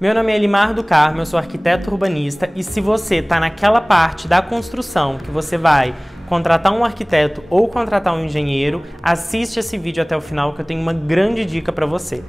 Meu nome é Elimar do Carmo, eu sou arquiteto urbanista e se você está naquela parte da construção que você vai contratar um arquiteto ou contratar um engenheiro, assiste esse vídeo até o final que eu tenho uma grande dica para você.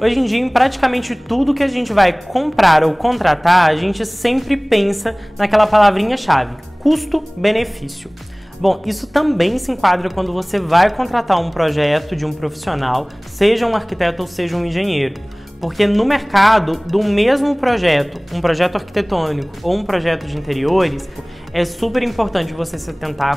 Hoje em dia, em praticamente tudo que a gente vai comprar ou contratar, a gente sempre pensa naquela palavrinha-chave: custo-benefício. Bom, isso também se enquadra quando você vai contratar um projeto de um profissional, seja um arquiteto ou seja um engenheiro. Porque no mercado, do mesmo projeto, um projeto arquitetônico ou um projeto de interiores, é super importante você se atentar a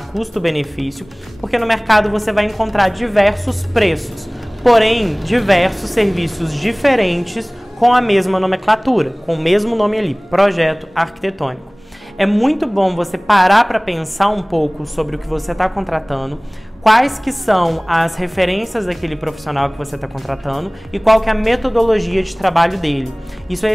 custo-benefício, porque no mercado você vai encontrar diversos preços, porém diversos serviços diferentes com a mesma nomenclatura, com o mesmo nome ali, projeto arquitetônico. É muito bom você parar para pensar um pouco sobre o que você está contratando, quais que são as referências daquele profissional que você está contratando e qual que é a metodologia de trabalho dele. Isso é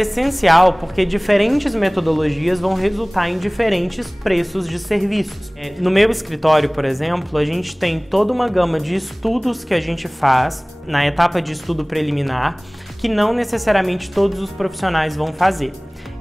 essencial porque diferentes metodologias vão resultar em diferentes preços de serviços. É, no meu escritório, por exemplo, a gente tem toda uma gama de estudos que a gente faz na etapa de estudo preliminar que não necessariamente todos os profissionais vão fazer.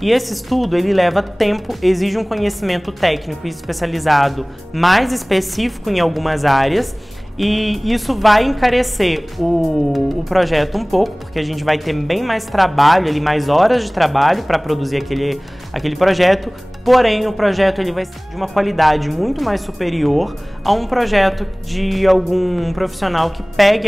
E esse estudo ele leva tempo, exige um conhecimento técnico e especializado mais específico em algumas áreas. E isso vai encarecer o, o, projeto um pouco, porque a gente vai ter bem mais trabalho, ali, mais horas de trabalho para produzir aquele, aquele projeto, porém o projeto ele vai ser de uma qualidade muito mais superior a um projeto de algum profissional que pegue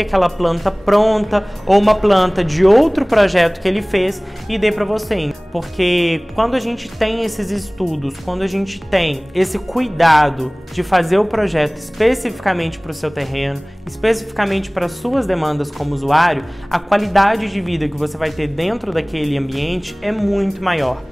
aquela planta pronta ou uma planta de outro projeto que ele fez e dê para você. Porque quando a gente tem esses estudos, quando a gente tem esse cuidado de fazer o projeto especificamente para o seu terreno, especificamente para suas demandas como usuário, a qualidade de vida que você vai ter dentro daquele ambiente é muito maior.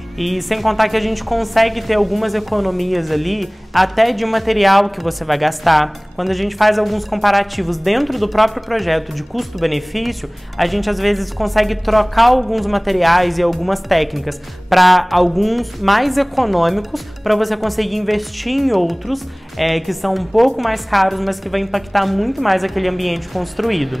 E sem contar que a gente consegue ter algumas economias ali, até de material que você vai gastar. Quando a gente faz alguns comparativos dentro do próprio projeto de custo-benefício, a gente às vezes consegue trocar alguns materiais e algumas técnicas para alguns mais econômicos, para você conseguir investir em outros é, que são um pouco mais caros, mas que vai impactar muito mais aquele ambiente construído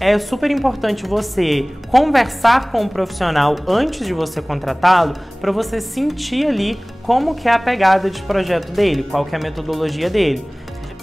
é super importante você conversar com o profissional antes de você contratá-lo para você sentir ali como que é a pegada de projeto dele, qual que é a metodologia dele.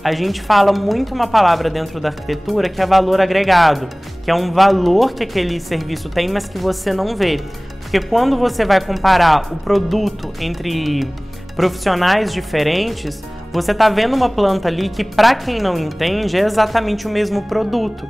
A gente fala muito uma palavra dentro da arquitetura que é valor agregado, que é um valor que aquele serviço tem, mas que você não vê. Porque quando você vai comparar o produto entre profissionais diferentes, você está vendo uma planta ali que, para quem não entende, é exatamente o mesmo produto.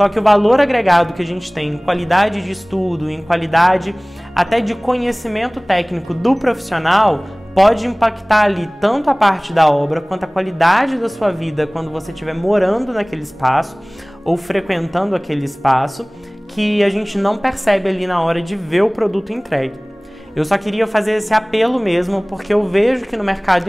Só que o valor agregado que a gente tem em qualidade de estudo, em qualidade até de conhecimento técnico do profissional, pode impactar ali tanto a parte da obra quanto a qualidade da sua vida quando você estiver morando naquele espaço ou frequentando aquele espaço, que a gente não percebe ali na hora de ver o produto entregue. Eu só queria fazer esse apelo mesmo, porque eu vejo que no mercado,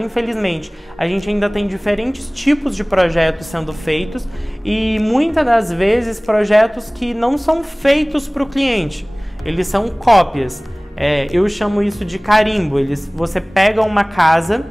infelizmente, a gente ainda tem diferentes tipos de projetos sendo feitos e muitas das vezes projetos que não são feitos para o cliente, eles são cópias. É, eu chamo isso de carimbo. Eles, você pega uma casa,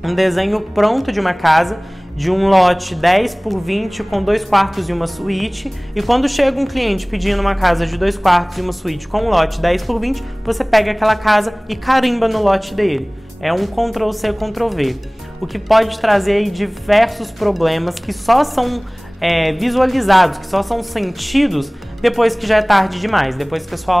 um desenho pronto de uma casa de um lote 10 por 20 com dois quartos e uma suíte. E quando chega um cliente pedindo uma casa de dois quartos e uma suíte com um lote 10 por 20, você pega aquela casa e carimba no lote dele. É um Ctrl C, Ctrl V. O que pode trazer diversos problemas que só são é, visualizados, que só são sentidos depois que já é tarde demais, depois que a sua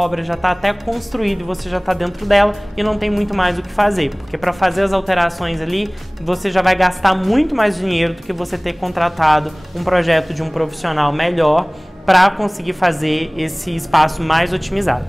obra já está até construída e você já está dentro dela e não tem muito mais o que fazer, porque para fazer as alterações ali você já vai gastar muito mais dinheiro do que você ter contratado um projeto de um profissional melhor para conseguir fazer esse espaço mais otimizado.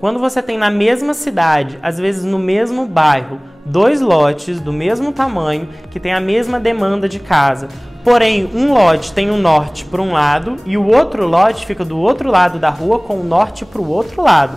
Quando você tem na mesma cidade, às vezes no mesmo bairro, dois lotes do mesmo tamanho que tem a mesma demanda de casa, Porém, um lote tem o norte para um lado e o outro lote fica do outro lado da rua com o norte para o outro lado.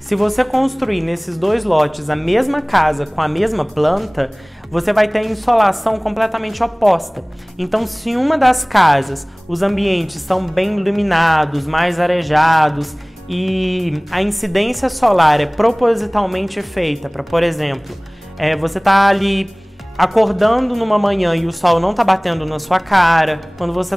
Se você construir nesses dois lotes a mesma casa com a mesma planta, você vai ter a insolação completamente oposta. Então, se uma das casas os ambientes são bem iluminados, mais arejados e a incidência solar é propositalmente feita para, por exemplo, é, você está ali acordando numa manhã e o sol não tá batendo na sua cara, quando você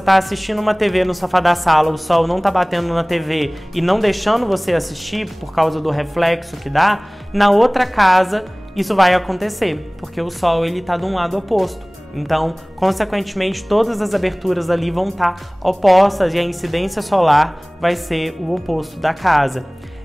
tá assistindo uma TV no sofá da sala, o sol não tá batendo na TV e não deixando você assistir por causa do reflexo que dá, na outra casa isso vai acontecer, porque o sol ele tá de um lado oposto. Então, consequentemente, todas as aberturas ali vão estar tá opostas e a incidência solar vai ser o oposto da casa.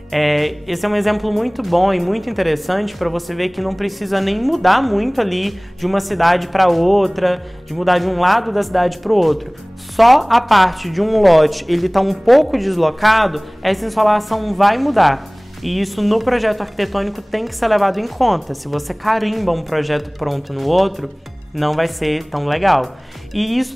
É, esse é um exemplo muito bom e muito interessante para você ver que não precisa nem mudar muito ali de uma cidade para outra, de mudar de um lado da cidade para o outro. Só a parte de um lote ele está um pouco deslocado, essa insolação vai mudar. E isso no projeto arquitetônico tem que ser levado em conta. Se você carimba um projeto pronto no outro, não vai ser tão legal. E isso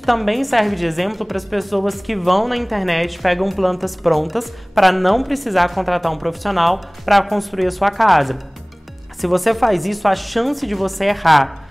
também serve de exemplo para as pessoas que vão na internet, pegam plantas prontas para não precisar contratar um profissional para construir a sua casa. Se você faz isso, a chance de você errar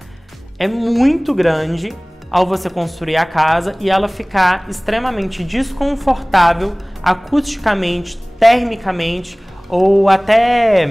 é muito grande ao você construir a casa e ela ficar extremamente desconfortável acusticamente, termicamente ou até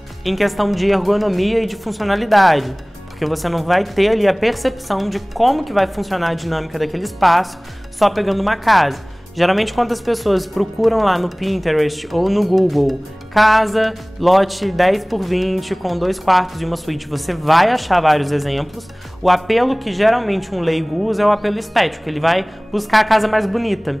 em questão de ergonomia e de funcionalidade porque você não vai ter ali a percepção de como que vai funcionar a dinâmica daquele espaço só pegando uma casa. Geralmente quando as pessoas procuram lá no Pinterest ou no Google casa, lote 10 por 20 com dois quartos e uma suíte, você vai achar vários exemplos. O apelo que geralmente um leigo usa é o apelo estético, ele vai buscar a casa mais bonita.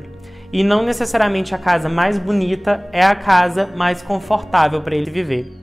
E não necessariamente a casa mais bonita é a casa mais confortável para ele viver.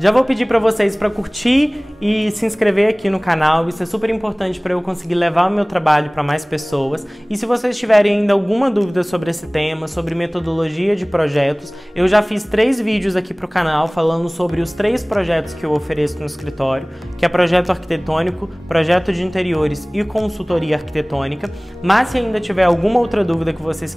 Já vou pedir para vocês para curtir e se inscrever aqui no canal, isso é super importante para eu conseguir levar o meu trabalho para mais pessoas. E se vocês tiverem ainda alguma dúvida sobre esse tema, sobre metodologia de projetos, eu já fiz três vídeos aqui para o canal falando sobre os três projetos que eu ofereço no escritório, que é projeto arquitetônico, projeto de interiores e consultoria arquitetônica. Mas se ainda tiver alguma outra dúvida que vocês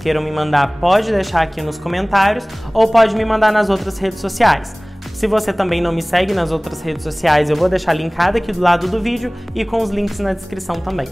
queiram me mandar, pode deixar aqui nos comentários ou pode me mandar nas outras redes sociais. Se você também não me segue nas outras redes sociais, eu vou deixar linkado aqui do lado do vídeo e com os links na descrição também.